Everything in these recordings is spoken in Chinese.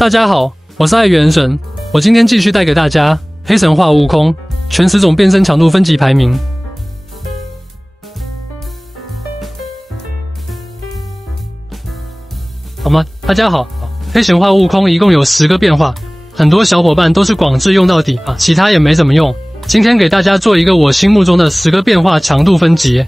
大家好，我是爱元神，我今天继续带给大家黑神话悟空全十种变身强度分级排名。好吗？大家好，黑神话悟空一共有十个变化，很多小伙伴都是广智用到底啊，其他也没怎么用。今天给大家做一个我心目中的十个变化强度分级。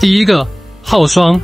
第一个浩霜，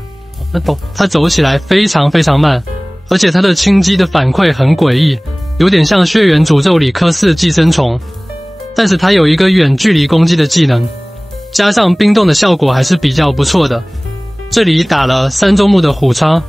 那走它走起来非常非常慢。而且它的轻击的反馈很诡异，有点像《血缘诅咒》里科斯寄生虫。但是它有一个远距离攻击的技能，加上冰冻的效果还是比较不错的。这里打了三周目的虎叉，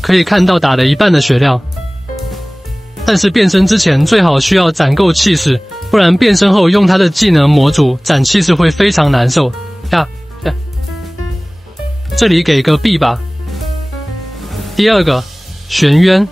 可以看到打了一半的血量。但是变身之前最好需要攒够气势，不然变身后用他的技能模组攒气势会非常难受。呀，这里给个 B 吧。第二个。玄渊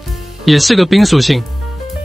也是个冰属性，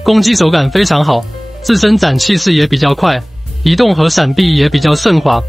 攻击手感非常好，自身攒气势也比较快，移动和闪避也比较顺滑，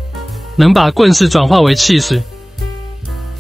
能把棍式转化为气势。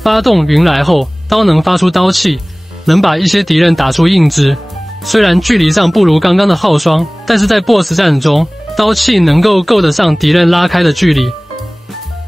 发动云来后，刀能发出刀气，能把一些敌人打出硬直。虽然距离上不如刚刚的浩霜，但是在 BOSS 战中，刀气能够够得上敌人拉开的距离，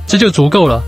这就足够了。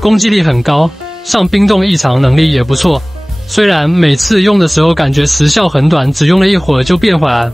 攻击力很高。上冰冻异常能力也不错，虽然每次用的时候感觉时效很短，只用了一会儿就变回来，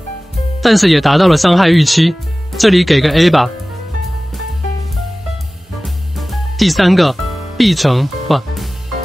但是也达到了伤害预期，这里给个 A 吧。第三个，必成哇，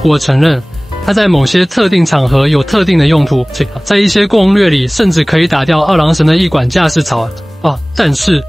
我承认它在某些特定场合有特定的用途，在一些攻略里甚至可以打掉二郎神的一管架势草啊，但是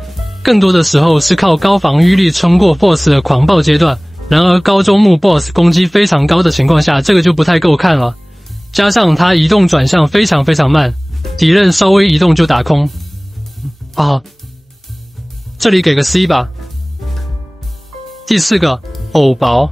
更多的时候是靠高防御力冲过 BOSS 的狂暴阶段。然而高周目 BOSS 攻击非常高的情况下，这个就不太够看了。加上他移动转向非常非常慢，敌人稍微移动就打空。啊，这里给个 C 吧。第四个偶薄，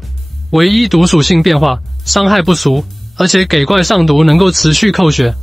唯一毒属性变化，伤害不俗，而且给怪上毒能够持续扣血。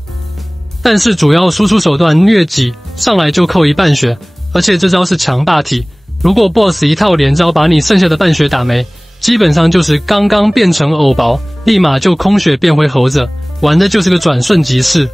但是主要输出手段虐己，上来就扣一半血，而且这招是强霸体。如果 BOSS 一套连招把你剩下的半血打没。基本上就是刚刚变成藕薄，立马就空血变回猴子，玩的就是个转瞬即逝。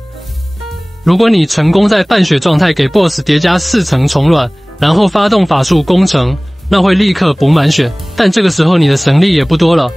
如果你成功在半血状态给 BOSS 叠加四层虫卵，然后发动法术攻城，那会立刻补满血。但这个时候你的神力也不多了，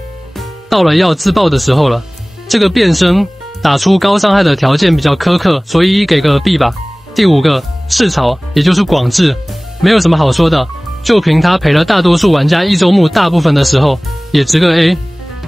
到了要自爆的时候了。这个变身打出高伤害的条件比较苛刻，所以给个 B 吧。第五个赤潮，也就是广智，没有什么好说的。就凭他陪了大多数玩家一周目大部分的时候，也值个 A。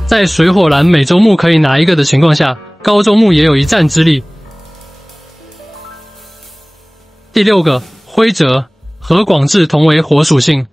在水火蓝每周目可以拿一个的情况下，高周目也有一战之力。第六个灰泽和广志同为火属性，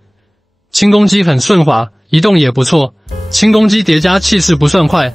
轻攻击很顺滑，移动也不错。轻攻击叠加气势不算快，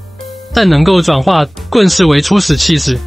但能够转化棍式为初始气势，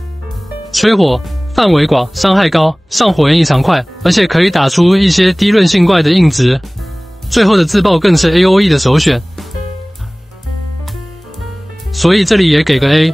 吹火。范围广，伤害高，上火焰异常快，而且可以打出一些低韧性怪的硬直。最后的自爆更是 A O E 的首选，所以这里也给个 A。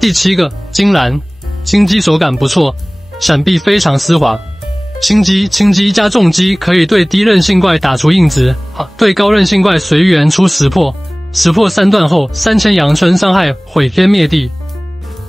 第七个金兰，轻击手感不错，闪避非常丝滑，轻击轻击加重击可以对低韧性怪打出硬直，对高韧性怪随缘出石破，石破三段后三千阳春伤害毁天灭地，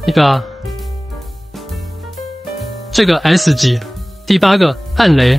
一个。这个 S 级，第八个暗雷，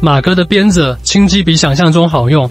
马哥的鞭子轻击比想象中好用，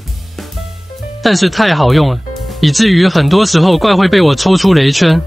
但是太好用了，以至于很多时候怪会被我抽出雷圈。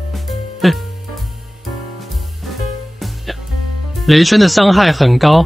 雷圈的伤害很高，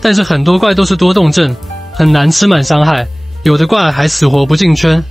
但是很多怪都是多动症，很难吃满伤害，有的怪还死活不进圈。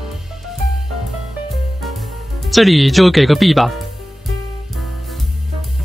这里就给个 B 吧。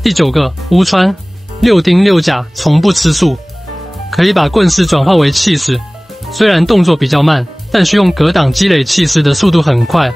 第九个乌川，六丁六甲，从不吃素，可以把棍式转化为气势。虽然动作比较慢，但是用格挡积累气势的速度很快。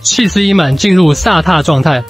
气势一满，进入萨踏状态。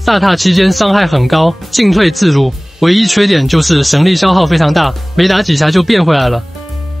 萨踏期间伤害很高，进退自如。唯一缺点就是神力消耗非常大，没打几下就变回来了。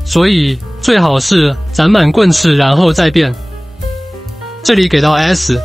所以最好是攒满棍式，然后再变。这里给到 S。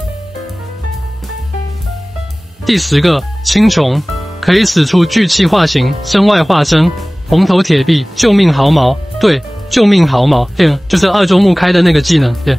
第十个青琼可以使出巨气化形、身外化身，红头铁臂，救命毫毛。对，救命毫毛，对，就是二周目开的那个技能。对，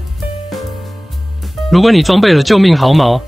如果你装备了救命毫毛，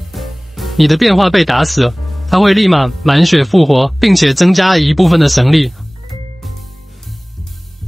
你的变化被打死了，它会立马满血复活，并且增加一部分的神力。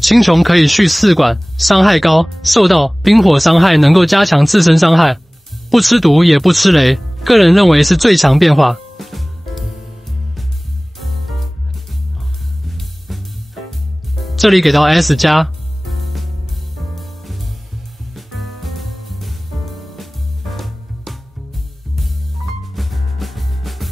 青虫可以续四管，伤害高，受到冰火伤害能够加强自身伤害，不吃毒也不吃雷，个人认为是最强变化。这里给到 S 加。